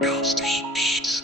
Ghostly Beats.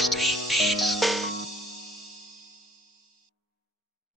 Space Beats.